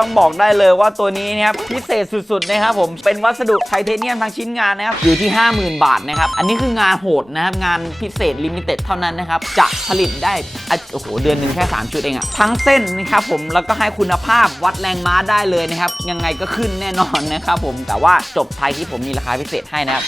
ต้องบอกได้เลยว่าตัวนี้นะครับพิเศษสุดๆนะครับผมเป็นวัสดุไทเทเนียมทั้งชิ้นงานนะครับอยู่ที่ 50,000 บาทนะครับ อันนี้คืองานโหดนะครับ งานพิเศษลิมิเต็ดเท่านั้นนะครับ จะผลิตได้อะโอ้โหเดือนหนึ่งแค่ 3 ชุดเองอะทั้งเส้นนะครับผมแล้วก็ให้คุณภาพวัดแรงม้าได้เลยนะครับ ยังไงก็ขึ้นแน่นอนนะครับผมแต่ว่าจบท้ายที่ผมมีราคาพิเศษให้นะครับ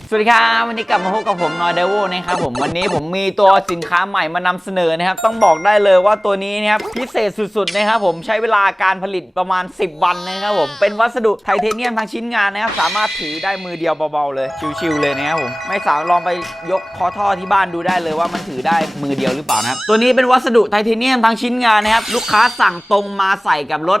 สวัสดีครับวันนี้กลับมาพบกับผมนอยเดวนะครับผมวันนี้ผมมีตัวสินค้าใหม่มานำเสนอนะครับ ต้องบอกได้เลยว่าตัวนี้นะครับพิเศษสุดๆนะครับผมใช้เวลาการผลิตประมาณ 10 วันนะครับผมเป็นวัสดุไทเทเนียมทั้งชิ้นงานนะครับสามารถถือได้มือเดียวเบาๆเลยชิวๆเลยนะครับผมไม่สามารถลองไปยกคอท่อที่บ้านดูได้เลยว่ามันถือได้มือเดียวหรือเปล่านะครับตัวนี้เป็นวัสดุไทเทเนียมทั้งชิ้นงานนะครับลูกค้าสั่งตรงมาใส่กับรถ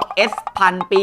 S พันปี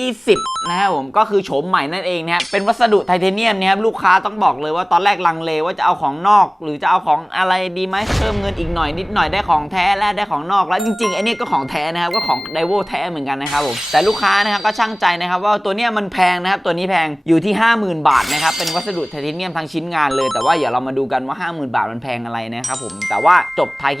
2020 นะครับผมก็คือโฉมใหม่นั่นเองนะครับเป็นวัสดุไทเทเนียมนะครับลูกค้าต้องบอกเลยว่าตอนแรกลังเลว่าจะเอาของนอก หรือจะเอาของอะไรดีไหมเพิ่มเงินอีกหน่อยนิดหน่อยได้ของแท้และได้ของนอกแล้วจริงๆไอ้นี่ก็ของแท้นะครับก็ของไดโวแท้เหมือนกันนะครับผมแต่ลูกค้านะครับก็ช่างใจนะครับว่าตัวเนี้ยมันแพงนะครับตัวนี้แพงอยู่ที่ 50,000 บาทนะครับเป็นวัสดุไทเทเนียมทั้งชิ้นงานเลย แต่ว่าเดี๋ยวเรามาดูกันว่า 50,000 บาทมันแพงอะไรนะครับผมแต่ว่าจบท้ายค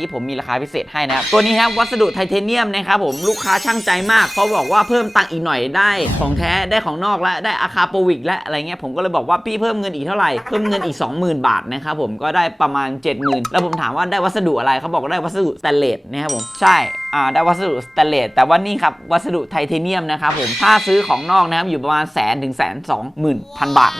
ลิปผมมีราคาพิเศษให้นะครับตัวนี้ครับวัสดุไทเทเนียมนะครับผมลูกค้าช่างใจมากเพราบอกว่าเพิ่มตังค์อีกหน่อยได้ของแท้ได้ของนอกและได้อาคาโปวิกและอะไรเงี้ยผมก็เลยบอกว่าพี่เพิ่มเงินอีกเท่าไหร่เพิ่มเงินอีก 20,000 บาทนะครับผมก็ได้ประมาณ 70,000 แล้วผมถามว่าได้วัสดุอะไรเขาบอกว่าได้วัสดุสแตนเลสนะครับผมใช่อ่าได้วัสดุสแตนเลสแต่ว่านี่ครับ วัสดุไทเทเนียมนะครับผมถ้าซื้อของนอกนะครับอยู่ประมาณแสนถึงแสนสองหมื่นพันบาท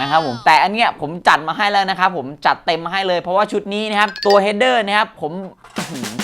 นะครับผมแต่อันเนี้ยผมจัดมาให้แล้วนะครับผมจัดเต็มมาให้เลย เพราะว่าชุดนี้นะครับตัวเฮดเดอร์นะครับผม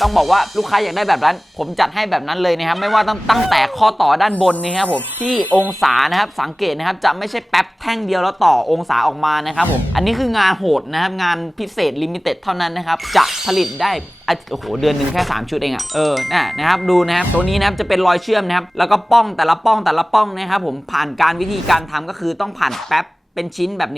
ต้องบอกว่าลูกค้าอยากได้แบบนั้น ผมจัดให้แบบนั้นเลยนะครับไม่ว่าตั้งตั้งแต่ข้อต่อด้านบนนี่ครับผมที่องศานะครับสังเกตนะครับจะไม่ใช่แป๊บแท่งเดียวแล้วต่อองศาออกมานะครับผมอันนี้คืองานโหดนะครับ งานพิเศษลิมิเต็ดเท่านั้นนะครับ จะผลิตได้อะโอ้โหเดือนหนึ่งแค่ 3 ชุดเองอะ่ะเออน่ะนะครับดูนะครับตัวนี้นะครับจะเป็นรอยเชื่อมนะครับแล้วก็ป้องแต่ละป้องแต่ละป้องนะครับผมผ่านการวิธีการทำก็คือต้องผ่านแป๊บ เป็นชิ้นแบบ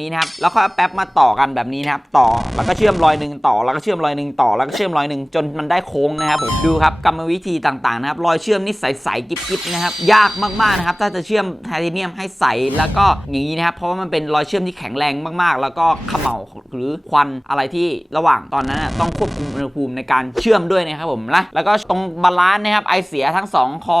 นี้นะครับ แล้วค่อยแป๊บมาต่อกันแบบนี้นะครับ ต่อ แล้วก็เชื่อมรอยหนึ่งต่อ แล้วก็เชื่อมรอยหนึ่งต่อ แล้วก็เชื่อมรอยหนึ่งจนมันได้โค้งนะครับผม ดูครับกรรมวิธีต่างๆนะครับ รอยเชื่อมนี่ใสๆกิ๊บๆนะครับ ยากมากๆนะครับ ถ้าจะเชื่อมไทเทเนียมให้ใส แล้วก็อย่างนี้นะครับ เพราะว่ามันเป็นรอยเชื่อมที่แข็งแรงมากๆ แล้วก็ขม่าหรือควันอะไรที่ระหว่างตอนนั้นต้องควบคุมอุณหภูมิในการเชื่อมด้วยนะครับผมนะแล้วก็ตรงบาลานซ์นะครับไอเสียทั้งสองคอ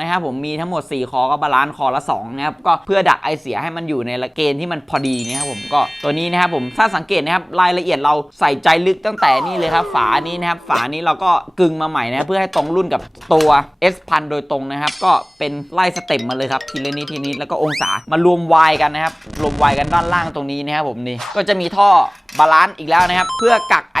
นะครับผมมีทั้งหมด 4 คอก็บาลานซ์คอละ2นะครับก็เพื่อดักไอเสียให้มันอยู่ในเกณฑ์ที่มันพอดีนะครับผมก็ตัวนี้นะครับผมถ้าสังเกตนะครับรายละเอียดเราใส่ใจลึกตั้งแต่นี่เลยครับ ฝานี้นะครับฝานี้เราก็กึงมาใหม่นะเพื่อให้ตรงรุ่นกับตัว S พันโดยตรงนะครับ ก็เป็นไล่สเต็ปมาเลยครับทีละนิดทีนิดแล้วก็องศามารวมวายกันนะครับรวมวายกันด้านล่างตรงนี้นะครับผมนี่ก็จะมีท่อ บาลานซ์อีกแล้วนะครับ เพื่อกักไอ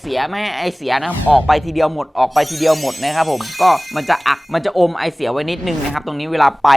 เสียไม่ให้ไอเสียนะครับออกไปทีเดียวหมดออกไปทีเดียวหมดนะครับผมก็มันจะอักมันจะอมไอเสียไว้นิดนึงนะครับตรงนี้เวลาไป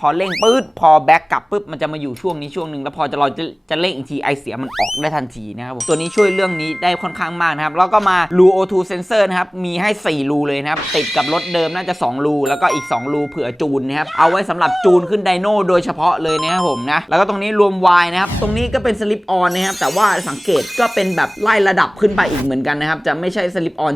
พอเร่งปื๊ดพอแบ็กกลับปุ๊บมันจะมาอยู่ช่วงนี้ช่วงหนึ่งแล้วพอจะเราจะจะเร่งอีกทีไอเสียมันออกได้ทันทีนะครับผมตัวนี้ช่วยเรื่องนี้ได้ค่อนข้างมากนะครับแล้วก็มารู O2 sensor นะครับมีให้ 4 รูเลยนะครับติดกับรถเดิมน่าจะ2รูแล้วก็อีก 2 รูเผื่อจูนนะครับเอาไว้สำหรับจูนขึ้นไดโน่โดยเฉพาะเลยนะครับผมนะแล้วก็ตรงนี้รวม Y นะครับตรงนี้ก็เป็นสลิปออนนะครับแต่ว่าสังเกตก็เป็นแบบไล่ระดับขึ้นไปอีกเหมือนกันนะครับ จะไม่ใช่สลิปออน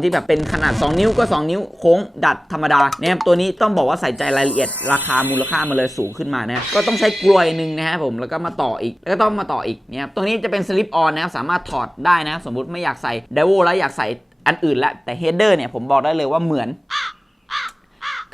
ที่แบบเป็นขนาด 2 นิ้วก็ 2 นิ้วโค้งดัดธรรมดานะครับตัวนี้ต้องบอกว่าใส่ใจรายละเอียดราคามูลค่ามันเลยสูงขึ้นมานะก็ต้องใช้กลวยหนึ่งนะครับผมแล้วก็มาต่ออีกแล้วก็ต้องมาต่ออีกเนี่ยตรงนี้จะเป็นสลิปออนนะครับสามารถถอดได้นะ สมมุติไม่อยากใส่เดวแล้วอยากใส่อันอื่นแล้วแต่เฮดเดอร์เนี่ยผมบอกได้เลยว่าเหมือน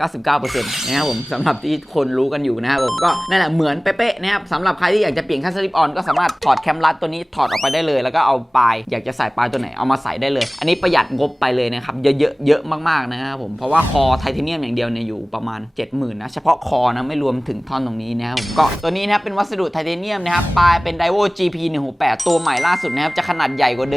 99%นะครับผมสำหรับที่คนรู้กันอยู่นะครับผมก็นั่นแหละเหมือนเป๊ะๆนะครับสำหรับใครที่อยากจะเปลี่ยนแค่สลิปออนก็สามารถถอดแคมรัดตัวนี้ถอดออกไปได้เลย แล้วก็เอาปลายอยากจะใส่ปลายตัวไหนเอามาใส่ได้เลย อันนี้ประหยัดงบไปเลยนะครับเยอะๆเยอะมากๆนะครับผมเพราะว่าคอไทเทเนียมอย่างเดียวเนี่ยอยู่ประมาณ 70,000นะเฉพาะคอนะไม่รวมถึงท่อนตรงนี้นะครับผมก็ตัวนี้นะครับเป็นวัสดุไทเทเนียมนะครับปลายเป็นไดโว GP 168ตัวใหม่ล่าสุดนะครับจะขนาดใหญ่กว่าเ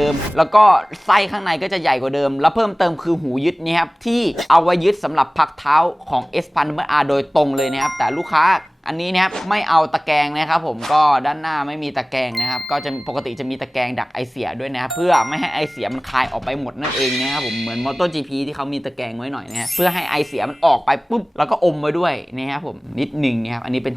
ดิม แล้วก็ไส้ข้างในก็จะใหญ่กว่าเดิม แล้วเพิ่มเติมคือหูยึดนี่ครับที่เอาไว้ยึดสำหรับพักเท้าของ S พันเมอร์อาโดยตรงเลยนะครับ แต่ลูกค้า อันนี้นะครับไม่เอาตะแกรงนะครับผมก็ด้านหน้าไม่มีตะแกรงนะครับ ก็จะปกติจะมีตะแกรงดักไอเสียด้วยนะครับเพื่อไม่ให้ไอเสียมันคายออกไปหมดนั่นเองนะครับผมเหมือนมอเตอร์ GP ที่เขามีตะแกรงไว้หน่อยนะฮะเพื่อให้ไอเสียมันออกไปปุ๊บแล้วก็อมไว้ด้วยนะครับผมนิดหนึ่งนะครับอันนี้เป็น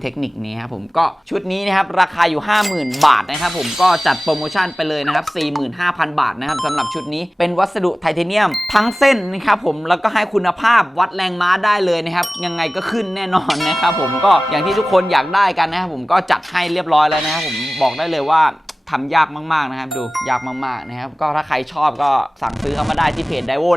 เทคนิคนี้ครับผมก็ชุดนี้นะครับราคาอยู่ 50,000 บาทนะครับผมก็จัดโปรโมชั่นไปเลยนะครับ45,000 บาทนะครับสำหรับชุดนี้เป็นวัสดุไทเทเนียม ทั้งเส้นนะครับผมแล้วก็ให้คุณภาพวัดแรงม้าได้เลยนะครับยังไงก็ขึ้นแน่นอนนะครับผมก็อย่างที่ทุกคนอยากได้กันนะครับผมก็จัดให้เรียบร้อยแล้วนะครับผมบอกได้เลยว่า ทำยากมากๆนะครับดูยากมากๆนะครับก็ถ้าใครชอบก็สั่งซื้อเข้ามาได้ที่เพจ d a i w o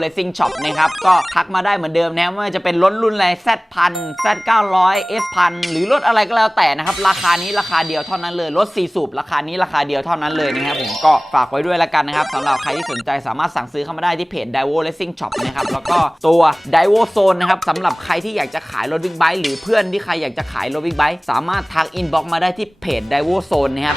Racing Shop นะครับก็ทักมาได้เหมือนเดิมนะไม่ว่าจะเป็นรถรุ่นอะไร Z พัน Z 900 S พันหรือรถอะไรก็แล้วแต่นะครับราคานี้ราคาเดียวเท่านั้นเลยรถ4สูบราคานี้ราคาเดียวเท่านั้นเลยนะครับผมก็ฝากไว้ด้วยละกันนะครับสำหรับใครที่สนใจสามารถสั่งซื้อเข้ามาได้ที่เพจ d a i w o Racing Shop นะครับแล้วก็ตัว d a i w o Zone นะครับสำหรับใครที่อยากจะขายรถบิ๊กไบค์หรือเพื่อนที่ใครอยากจะขายรถบิ๊กไบค์สามารถทักอินบ็อกมาได้ที่เพจ d a i w o Zone นะครับ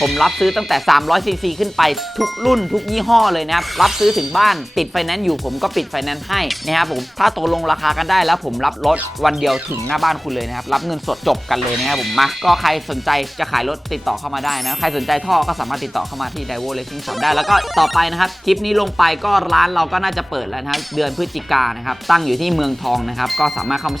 ผมรับซื้อตั้งแต่300ซีซีขึ้นไปทุกรุ่นทุกยี่ห้อเลยนะครับ รับซื้อถึงบ้านติดไฟแนนซ์อยู่ผมก็ปิดไฟแนนซ์ให้นะครับผมถ้าตกลงราคากันได้แล้วผมรับรถวันเดียวถึงหน้าบ้านคุณเลยนะครับ รับเงินสดจบกันเลยนะครับผมมาก็ใครสนใจจะขายรถติดต่อเข้ามาได้นะใครสนใจท่อก็สามารถติดต่อเข้ามาที่ d a i w o Racing Shop ได้แล้วก็ต่อไปนะครับคลิปนี้ลงไปก็ร้านเราก็น่าจะเปิดแล้วนะครับเดือนพฤศจิกายนะครับตั้งอยู่ที่เมืองทองนะครับก็สามารถเข้ามา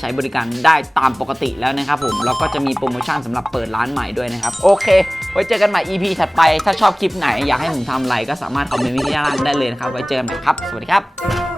ใช้บริการได้ตามปกติแล้วนะครับผมแล้วก็จะมีโปรโมชั่นสำหรับเปิดร้านใหม่ด้วยนะครับโอเค ไว้เจอกันใหม่ EP ถัดไป ถ้าชอบคลิปไหนอยากให้ผมทำอะไรก็สามารถคอมเมนต์ไว้ที่ด้านล่างได้เลยนะครับ ไว้เจอกันใหม่ครับ สวัสดีครับ